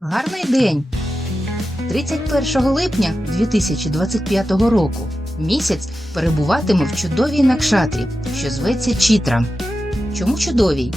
Гарний день! 31 липня 2025 року місяць перебуватиме в чудовій накшатрі, що зветься Чітра. Чому чудовій?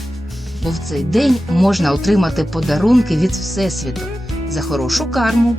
Бо в цей день можна отримати подарунки від Всесвіту за хорошу карму.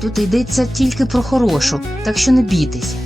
Тут йдеться тільки про хорошу, так що не бійтеся.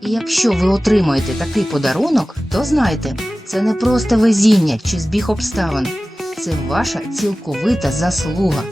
І якщо ви отримаєте такий подарунок, то знайте, це не просто везіння чи збіг обставин, це ваша цілковита заслуга.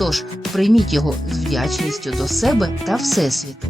Тож прийміть його з вдячністю до себе та Всесвіту.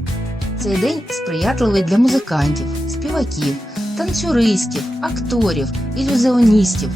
Цей день сприятливий для музикантів, співаків, танцюристів, акторів, ілюзіоністів,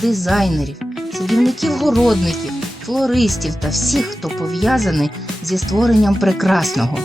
дизайнерів, садівників-городників, флористів та всіх, хто пов'язаний зі створенням прекрасного.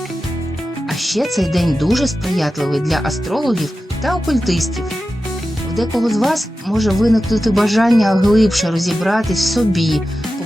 А ще цей день дуже сприятливий для астрологів та окультистів. В декого з вас може виникнути бажання глибше розібратись в собі,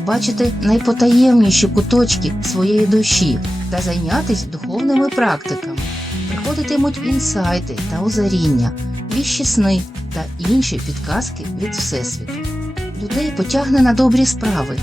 побачити найпотаємніші куточки своєї душі та зайнятися духовними практиками. Приходитимуть інсайти та озаріння, віщі сни та інші підказки від Всесвіту. Людей потягне на добрі справи,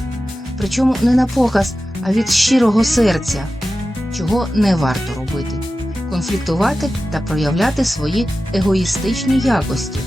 причому не на показ, а від щирого серця, чого не варто робити конфліктувати та проявляти свої егоїстичні якості.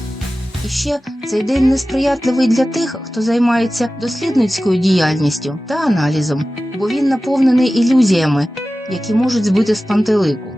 І ще цей день несприятливий для тих, хто займається дослідницькою діяльністю та аналізом, бо він наповнений ілюзіями, які можуть збити з пантелику.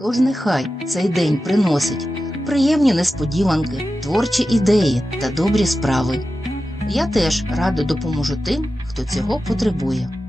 Тож нехай цей день приносить приємні несподіванки, творчі ідеї та добрі справи. Я теж радо допоможу тим, хто цього потребує.